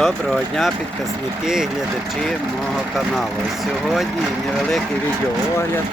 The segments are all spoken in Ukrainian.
Доброго дня, підписники і глядачі мого каналу. Сьогодні невеликий відеоогляд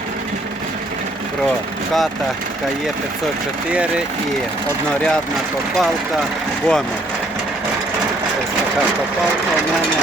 про ката КЕ504 і однорядна копалка Бомер. Ось така копалка в мене.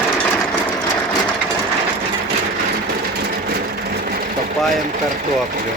Копаємо картоплю.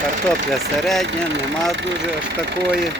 Картопля середня, нема дуже аж такої.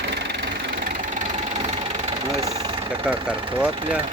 Ось така картопля.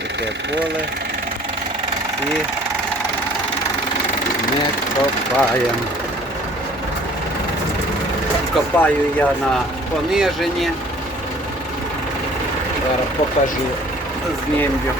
Таке поле. І ми копаємо. Копаю я на пониженні. Зараз покажу знімлю.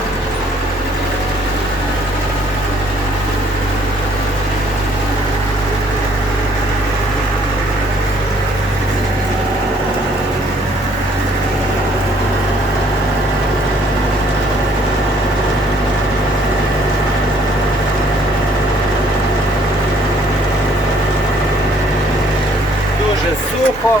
Дуже сухо,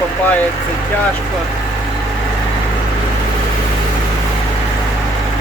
копається тяжко.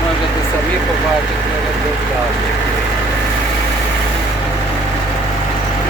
Можете самі побачити результат.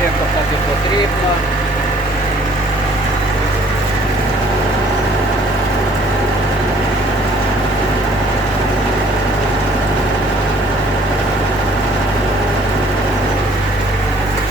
Викопати потрібно.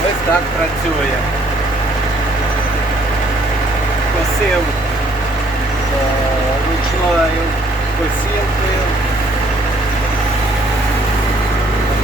Ось так працює. Косив е, ручною косілкою.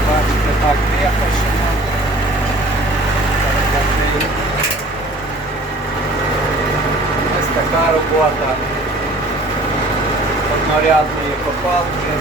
Бачите, так випашено. Ось така робота однорядної копалки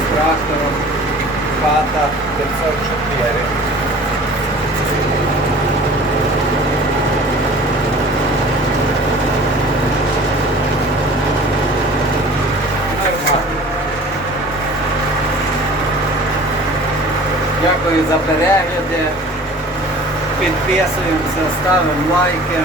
з трактором хата 504. Дякую за перегляди. Підписуємося, ставимо лайки.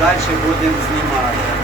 Далі будемо знімати.